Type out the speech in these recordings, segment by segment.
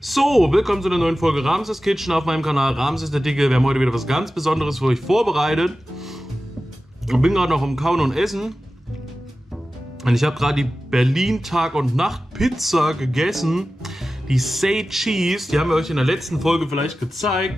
So, willkommen zu einer neuen Folge Ramses Kitchen auf meinem Kanal Ramses der Dicke. Wir haben heute wieder was ganz Besonderes für euch vorbereitet. Ich bin gerade noch am Kauen und Essen. Und ich habe gerade die Berlin Tag und Nacht Pizza gegessen. Die Say Cheese, die haben wir euch in der letzten Folge vielleicht gezeigt.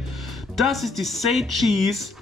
Das ist die Say Cheese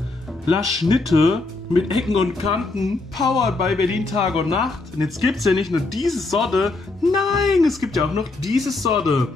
La Schnitte mit Ecken und Kanten, powered by Berlin Tag und Nacht. Und jetzt gibt es ja nicht nur diese Sorte, nein, es gibt ja auch noch diese Sorte.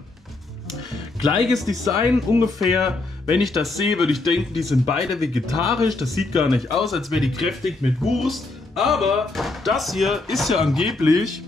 Gleiches Design ungefähr. Wenn ich das sehe, würde ich denken, die sind beide vegetarisch. Das sieht gar nicht aus, als wäre die kräftig mit Wust. Aber das hier ist ja angeblich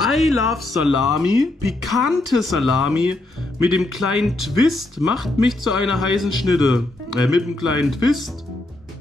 I Love Salami, pikante Salami mit dem kleinen Twist macht mich zu einer heißen Schnitte. Äh, mit dem kleinen Twist.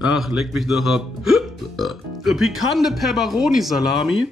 Ach, leck mich doch ab. Pikante Pepperoni Salami,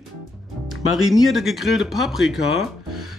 marinierte gegrillte Paprika,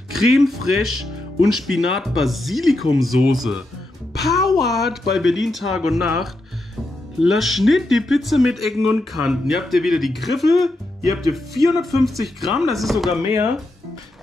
Creme fraiche und Spinat Basilikum Soße. Powered bei Berlin Tag und Nacht. La Schnitt, die Pizza mit Ecken und Kanten. Hier habt ihr wieder die Griffel. Hier habt ihr 450 Gramm, das ist sogar mehr.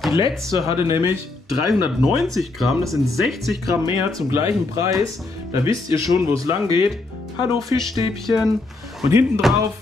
Die letzte hatte nämlich 390 Gramm, das sind 60 Gramm mehr zum gleichen Preis. Da wisst ihr schon, wo es lang geht. Hallo Fischstäbchen. Und hinten drauf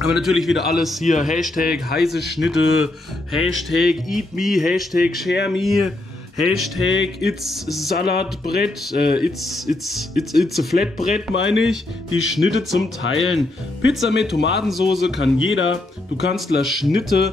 aber natürlich wieder alles hier. Hashtag heiße Schnitte, Hashtag Eat Me, Hashtag Share Me, Hashtag It's Salatbrett, äh, it's, it's, it's, it's a Flatbrett meine ich. Die Schnitte zum Teilen. Pizza mit Tomatensauce kann jeder. Du kannst la Schnitte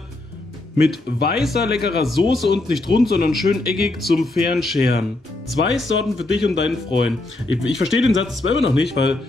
mit weißer leckerer Soße und nicht rund, sondern schön eckig zum Fernscheren. Zwei Sorten für dich und deinen Freund. Ich, ich verstehe den Satz zwar immer noch nicht, weil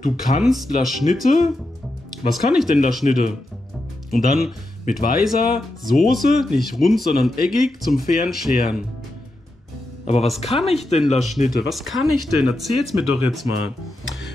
du kannst la Schnitte. Was kann ich denn la Schnitte? Und dann mit weißer Soße, nicht rund, sondern eckig zum Fernscheren. Aber was kann ich denn, La Schnitte? Was kann ich denn? Erzähl's mir doch jetzt mal.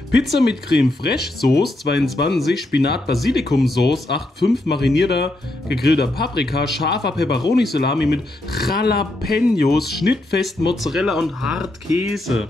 Pizza mit Creme Fraiche Sauce 22, Spinat Basilikum Sauce 8,5 marinierter gegrillter Paprika, scharfer Peperoni Salami mit Jalapenos, schnittfest Mozzarella und Hartkäse.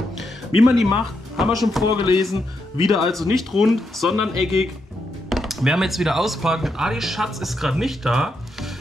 Wie man die macht, haben wir schon vorgelesen. Wieder also nicht rund, sondern eckig. Wir haben jetzt wieder ausgepackt. Adi Schatz ist gerade nicht da.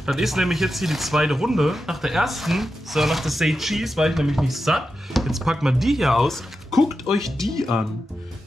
Das ist nämlich jetzt hier die zweite Runde. Nach der ersten, so nach der Say Cheese, war ich nämlich nicht satt. Jetzt packen wir die hier aus. Guckt euch die an.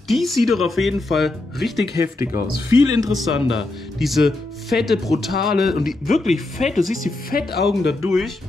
Die sieht doch auf jeden Fall richtig heftig aus. Viel interessanter. Diese fette, brutale und die wirklich fett. Du siehst die Fettaugen da durch.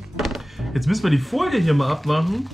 Jetzt müssen wir die Folie hier mal abmachen.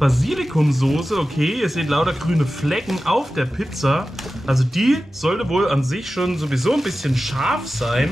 Basilikumsoße, okay, ihr seht lauter grüne Flecken auf der Pizza. Also die sollte wohl an sich schon sowieso ein bisschen scharf sein.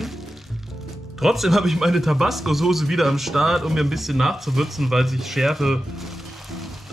Trotzdem habe ich meine Tabasco-Soße wieder am Start, um mir ein bisschen nachzuwürzen, weil ich Schärfe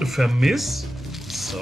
vermisse. So,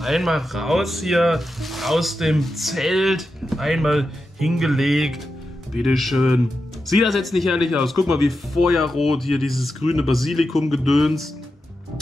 einmal raus hier aus dem Zelt, einmal hingelegt. Bitteschön. Sieht das jetzt nicht herrlich aus? Guck mal, wie feuerrot hier dieses grüne Basilikum gedöns.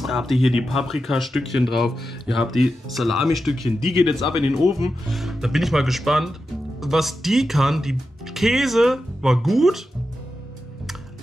Da habt ihr hier die Paprikastückchen drauf. Ihr habt die Salami-Stückchen. Die geht jetzt ab in den Ofen. Da bin ich mal gespannt, was die kann. Die Käse war gut,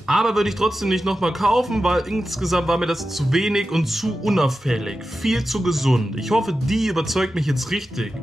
aber würde ich trotzdem nicht nochmal kaufen, weil insgesamt war mir das zu wenig und zu unauffällig. Viel zu gesund. Ich hoffe, die überzeugt mich jetzt richtig.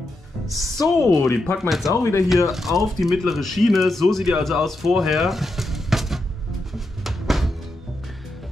So, die packen wir jetzt auch wieder hier auf die mittlere Schiene. So sieht die also aus vorher.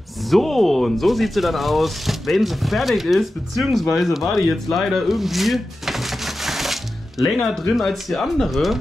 So, und so sieht sie dann aus, wenn sie fertig ist. Beziehungsweise war die jetzt leider irgendwie länger drin als die andere.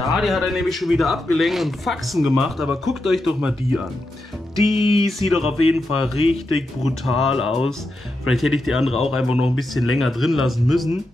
Ja, die hat er nämlich schon wieder abgelenkt und Faxen gemacht, aber guckt euch doch mal die an. Die sieht doch auf jeden Fall richtig brutal aus. Vielleicht hätte ich die andere auch einfach noch ein bisschen länger drin lassen müssen.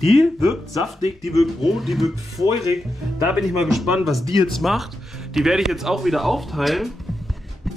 Die wirkt saftig, die wirkt rot, die wirkt feurig. Da bin ich mal gespannt, was die jetzt macht. Die werde ich jetzt auch wieder aufteilen.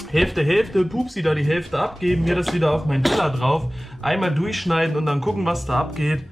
Hälfte, Hälfte, Pupsi da die Hälfte abgeben, mir das wieder auf meinen Teller drauf. Einmal durchschneiden und dann gucken, was da abgeht.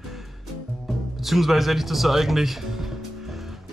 Beziehungsweise hätte ich das ja eigentlich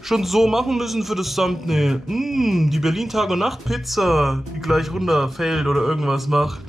schon so machen müssen für das Thumbnail. Mmh, die Berlin Tag und Nacht Pizza, die gleich runterfällt oder irgendwas macht.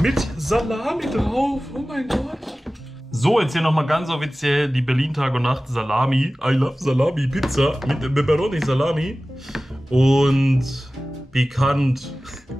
Mit Salami drauf. Oh mein Gott. So, jetzt hier nochmal ganz offiziell die Berlin Tag und Nacht Salami. I love Salami Pizza mit Pepperoni Salami. Und bekannt.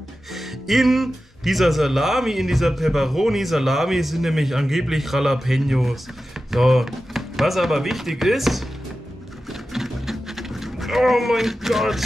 In dieser Salami, in dieser Pepperoni Salami sind nämlich angeblich Jalapenos. So, was aber wichtig ist, Oh mein Gott.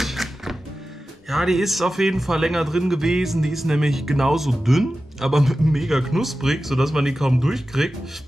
Ja, die ist auf jeden Fall länger drin gewesen. Die ist nämlich genauso dünn, aber mega knusprig, sodass man die kaum durchkriegt.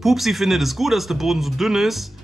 Pupsi findet es gut, dass der Boden so dünn ist.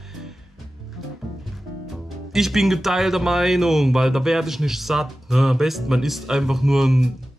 Ich bin geteilter Meinung, weil da werde ich nicht satt. Ne? Am besten, man isst einfach nur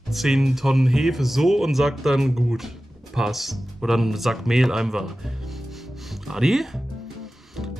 10 Tonnen Hefe so und sagt dann, gut, passt. Oder einen Sack Mehl einfach. Adi,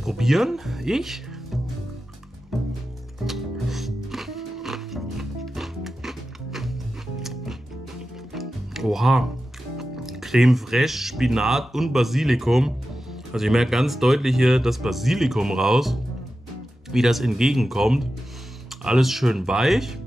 probieren, ich. Oha. Creme fraiche, Spinat und Basilikum. Also ich merke ganz deutlich hier das Basilikum raus, wie das entgegenkommt. Alles schön weich.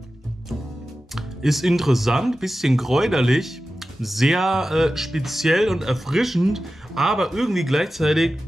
Ist interessant, bisschen kräuterlich, sehr äh, speziell und erfrischend, aber irgendwie gleichzeitig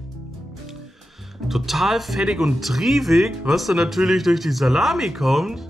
total fettig und triefig, was dann natürlich durch die Salami kommt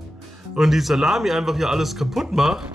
und die Salami einfach hier alles kaputt macht.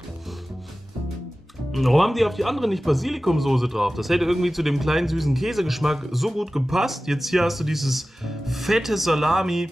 Warum haben die auf die andere nicht Basilikumsoße drauf? Das hätte irgendwie zu dem kleinen süßen Käsegeschmack so gut gepasst. Jetzt hier hast du dieses fette Salami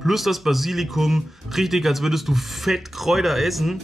plus das Basilikum. Richtig, als würdest du fett Kräuter essen.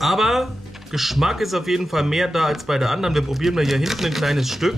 Aber Geschmack ist auf jeden Fall mehr da als bei der anderen. Wir probieren mal hier hinten ein kleines Stück,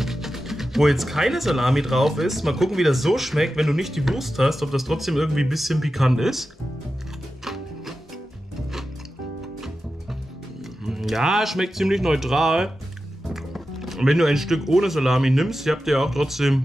wo jetzt keine Salami drauf ist. Mal gucken, wie das so schmeckt, wenn du nicht die Wurst hast, ob das trotzdem irgendwie ein bisschen pikant ist. Ja, schmeckt ziemlich neutral. Und wenn du ein Stück ohne Salami nimmst, ihr habt ja auch trotzdem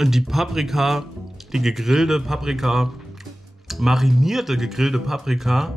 die Paprika, die gegrillte Paprika, marinierte gegrillte Paprika.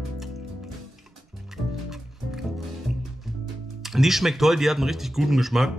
Die schmeckt toll, die hat einen richtig guten Geschmack.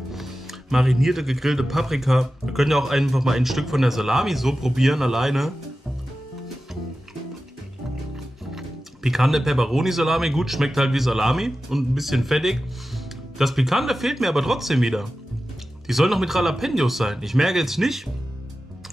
Marinierte gegrillte Paprika. Wir können ja auch einfach mal ein Stück von der Salami so probieren, alleine. Pikante Peperoni-Salami, gut, schmeckt halt wie Salami und ein bisschen fettig. Das Pikante fehlt mir aber trotzdem wieder. Die soll noch mit Jalapenos sein. Ich merke jetzt nicht,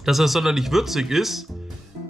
dass das sonderlich würzig ist.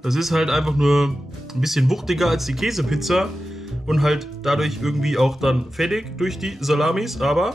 Das ist halt einfach nur ein bisschen wuchtiger als die Käsepizza und halt dadurch irgendwie auch dann fettig durch die Salamis. Aber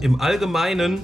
im Allgemeinen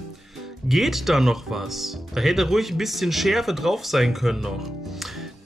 geht da noch was. Da hätte ruhig ein bisschen Schärfe drauf sein können noch.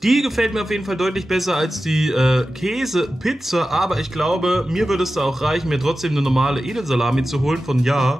Die gefällt mir auf jeden Fall deutlich besser als die äh, Käse-Pizza, aber ich glaube, mir würde es da auch reichen, mir trotzdem eine normale Edelsalami zu holen von Ja.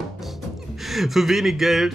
Für wenig Geld.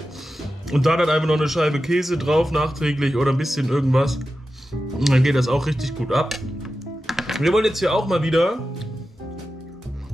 Und da dann einfach noch eine Scheibe Käse drauf, nachträglich oder ein bisschen irgendwas. Und dann geht das auch richtig gut ab. Wir wollen jetzt hier auch mal wieder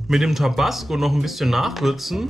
mit dem Tabasco noch ein bisschen nachwürzen.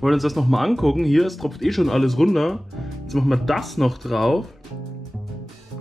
Wollen uns das nochmal angucken. Hier, es tropft eh schon alles runter. Jetzt machen wir das noch drauf.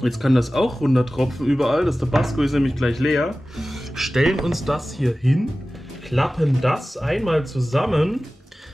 Jetzt kann das auch runtertropfen überall. Das Tabasco ist nämlich gleich leer. Stellen uns das hier hin, klappen das einmal zusammen.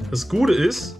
Das Gute ist,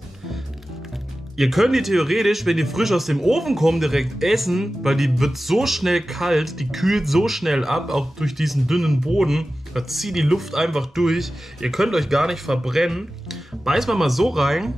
ihr könnt die theoretisch, wenn die frisch aus dem Ofen kommen, direkt essen, weil die wird so schnell kalt, die kühlt so schnell ab, auch durch diesen dünnen Boden. Da zieht die Luft einfach durch. Ihr könnt euch gar nicht verbrennen. Beißen wir mal so rein.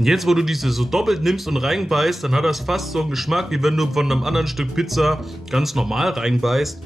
Und jetzt, wo du diese so doppelt nimmst und reinbeißt, dann hat das fast so einen Geschmack, wie wenn du von einem anderen Stück Pizza ganz normal reinbeißt.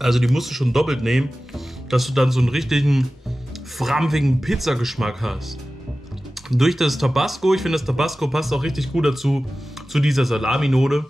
Also die musst du schon doppelt nehmen, dass du dann so einen richtigen frampigen Pizzageschmack hast. Und durch das Tabasco, ich finde das Tabasco passt auch richtig gut dazu, zu dieser Salami-Note.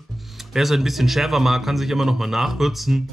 Wer es ein bisschen schärfer mag, kann sich immer noch mal nachwürzen.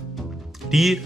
Die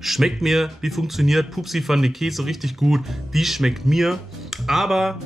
schmeckt mir, die funktioniert. Pupsi fand die Käse richtig gut, die schmeckt mir. Aber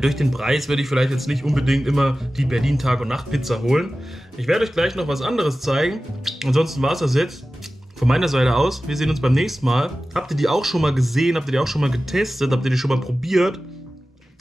durch den Preis würde ich vielleicht jetzt nicht unbedingt immer die Berlin Tag- und Nacht-Pizza holen. Ich werde euch gleich noch was anderes zeigen. Ansonsten war es das jetzt von meiner Seite aus. Wir sehen uns beim nächsten Mal. Habt ihr die auch schon mal gesehen? Habt ihr die auch schon mal getestet? Habt ihr die schon mal probiert?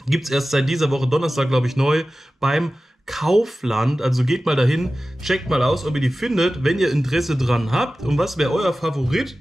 Gibt es erst seit dieser Woche Donnerstag, glaube ich, neu beim Kaufland. Also geht mal dahin, checkt mal aus, ob ihr die findet, wenn ihr Interesse dran habt. Und was wäre euer Favorit?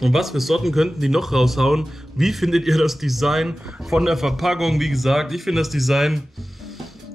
Und was für Sorten könnten die noch raushauen? Wie findet ihr das Design von der Verpackung? Wie gesagt, ich finde das Design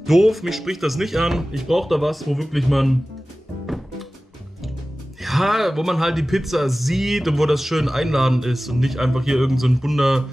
doof. Mich spricht das nicht an. Ich brauche da was, wo wirklich man... Ja, wo man halt die Pizza sieht und wo das schön einladend ist und nicht einfach hier irgendein so bunter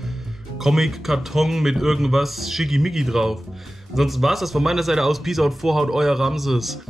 Comic-Karton mit irgendwas Schickimicki drauf. War es das von meiner Seite aus. Peace out, Vorhaut, euer Ramses.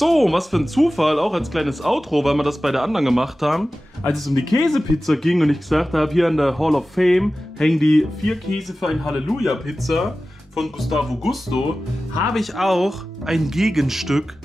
So, was für ein Zufall, auch als kleines Outro, weil wir das bei der anderen gemacht haben. Als es um die Käsepizza ging und ich gesagt habe, hier an der Hall of Fame hängen die vier Käse für ein Halleluja-Pizza von Gustavo Gusto, habe ich auch ein Gegenstück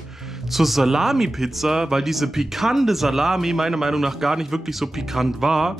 zur Salami-Pizza, weil diese pikante Salami meiner Meinung nach gar nicht wirklich so pikant war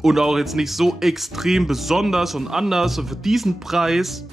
und auch jetzt nicht so extrem besonders und anders. Und für diesen Preis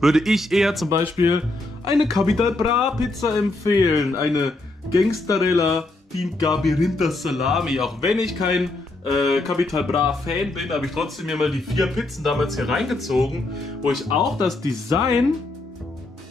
würde ich eher zum Beispiel eine Capital Bra Pizza empfehlen. Eine Gangsterella Team Gabirinta Salami. Auch wenn ich kein äh, Capital Bra Fan bin, habe ich trotzdem mir mal die vier Pizzen damals hier reingezogen, wo ich auch das Design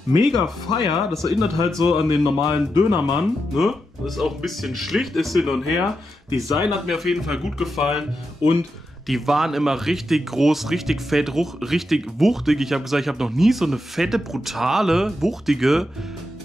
mega feier. Das erinnert halt so an den normalen Dönermann. Ne? Das ist auch ein bisschen schlicht, ist hin und her. Design hat mir auf jeden Fall gut gefallen und die waren immer richtig groß, richtig fett, richtig wuchtig. Ich habe gesagt, ich habe noch nie so eine fette, brutale, wuchtige,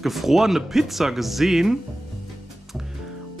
gefrorene Pizza gesehen.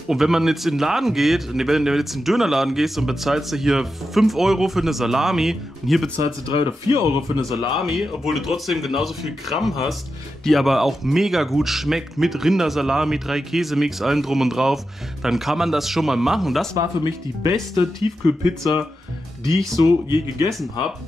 Und wenn man jetzt in den Laden geht, wenn du jetzt in den Dönerladen gehst und bezahlst du hier 5 Euro für eine Salami und hier bezahlst du 3 oder 4 Euro für eine Salami, obwohl du trotzdem genauso viel Gramm hast, die aber auch mega gut schmeckt mit Rindersalami, drei Käsemix, allen drum und drauf, dann kann man das schon mal machen. Das war für mich die beste Tiefkühlpizza, die ich so je gegessen habe.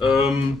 Ähm,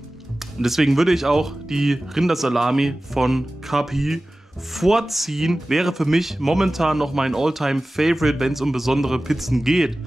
deswegen würde ich auch die Rindersalami von KP vorziehen, wäre für mich momentan noch mein Alltime favorite wenn es um besondere Pizzen geht.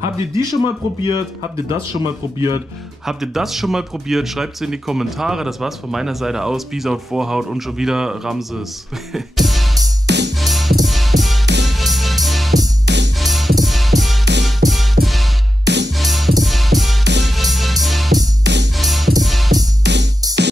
Habt ihr die schon mal probiert? Habt ihr das schon mal probiert? Habt ihr das schon mal probiert? Schreibt es in die Kommentare. Das war's von meiner Seite aus. Peace out, Vorhaut und schon wieder Ramses.